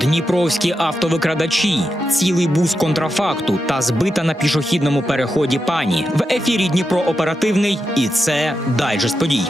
Дніпровські автовикрадачі, цілий бус контрафакту та збита на пішохідному переході пані. В ефірі Дніпро оперативний, і це дайджест подій.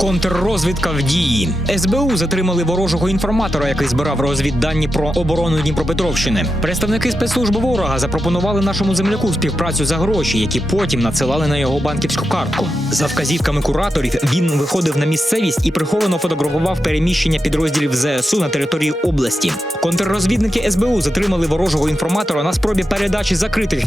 Контррозвідка в дії. СБУ затримали ворожого інформатора, який збирав розвіддані про оборону Дніпропетровщини. Представники спецслужби ворога запропонували нашому земляку співпрацю за гроші, які потім надсилали на його банківську картку. За вказівками кураторів він виходив на місцевість і приховано фотографував переміщення підрозділів ЗСУ на території області. Контррозвідники СБУ затримали ворожого інформатора на спробі передачі закритих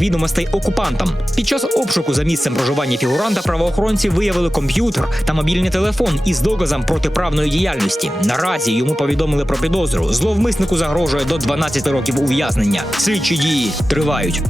відомостей окупантам. Під час обшуку за місцем проживання фігуранта правоохоронці виявили комп'ютер та мобільний телефон із доказом протиправної діяльності. Наразі йому повідомили про підозру. Зловмиснику загрожує до 12 років ув'язнення. Слідчі дії тривають.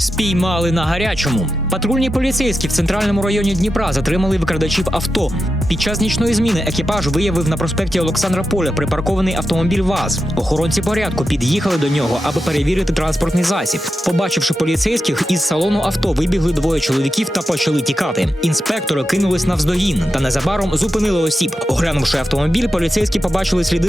Спіймали на гарячому. Патрульні поліцейські в центральному районі Дніпра затримали викрадачів авто. Під час нічної зміни екіпаж виявив на проспекті Олександра Поля припаркований автомобіль ВАЗ. Охоронці порядку під'їхали до нього, аби перевірити транспортний засіб. Побачивши поліцейських, із салону авто вибігли двоє чоловіків та почали тікати. Інспектори кинулись навздогін та незабаром зупинили осіб. Оглянувши автомобіль, поліцейські побачили сліди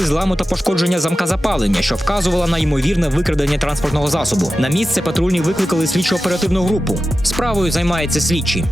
зламу та пошкодження замка запалення, що вказувало на ймовірне викрадення транспортного засобу. На місце патрульні викликали слідчо оперативну групу. Справою займається слідчий.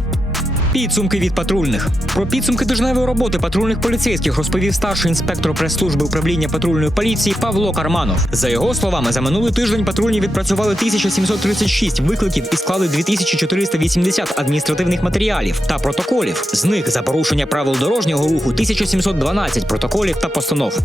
Підсумки від патрульних про підсумки тижневої роботи патрульних поліцейських розповів старший інспектор прес-служби управління патрульної поліції Павло Карманов. За його словами, за минулий тиждень патрульні відпрацювали 1736 викликів і склали 2480 адміністративних матеріалів та протоколів. З них за порушення правил дорожнього руху 1712 протоколів та постанов.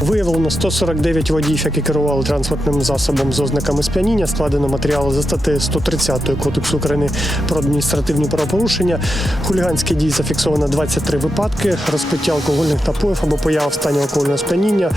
Виявлено 149 водіїв, які керували транспортним засобом з ознаками сп'яніння. Складено матеріали за статтею 130 Кодексу України про адміністративні правопорушення. Хуліганські дії зафіксовано 23 випадки, розпиття алкогольних напоїв або поява в стані алкогольного сп'яніння,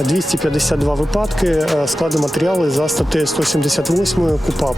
е, 252 випадки, е, складено матеріали за статтею 178 КУПАП.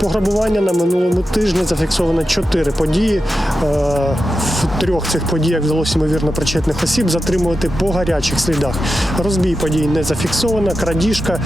Пограбування на минулому тижні зафіксовано 4 події. Е, В трьох цих подіях вдалося ймовірно причетних осіб затримувати по гарячих слідах. Розбій подій не зафіксовано, крадіжка,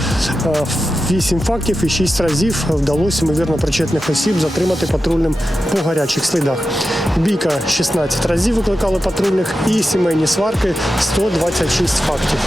8 фактів і 6 разів вдалося ймовірно причетних осіб затримати патрульним по гарячих слідах. Бійка 16 разів викликали патрульних і сімейні сварки 126 фактів.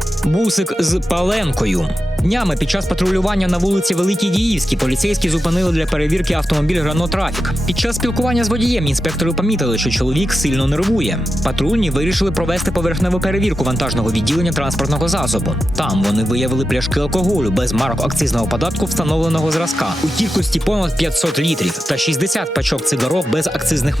Бусик з Паленкою. Днями під час патрулювання на вулиці Великій Діївській поліцейські зупинили для перевірки автомобіль Рено Трафік. Під час спілкування з водієм інспектори помітили, що чоловік сильно нервує. Патрульні вирішили провести поверхневу перевірку вантажного відділення транспортного засобу. Там вони виявили пляшки алкоголю без марок акцизного податку встановленого зразка у кількості понад 500 літрів та 60 пачок цигарок без акцизних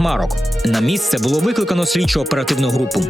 марок. На місце було викликано слідчу оперативну групу.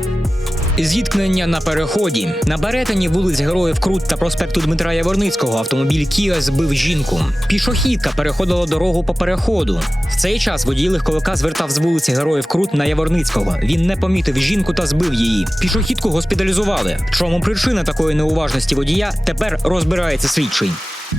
Зіткнення на переході на перетині вулиць Героїв Крут та проспекту Дмитра Яворницького автомобіль Кіа збив жінку. Пішохідка переходила дорогу по переходу. В цей час водій легковика звертав з вулиці Героїв Крут на Яворницького. Він не помітив жінку та збив її. Пішохідку госпіталізували. В Чому причина такої неуважності водія тепер розбирається слідчий.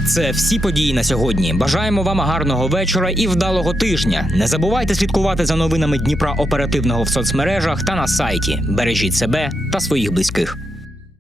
Це всі події на сьогодні. Бажаємо вам гарного вечора і вдалого тижня. Не забувайте слідкувати за новинами Дніпра оперативного в соцмережах та на сайті. Бережіть себе та своїх близьких.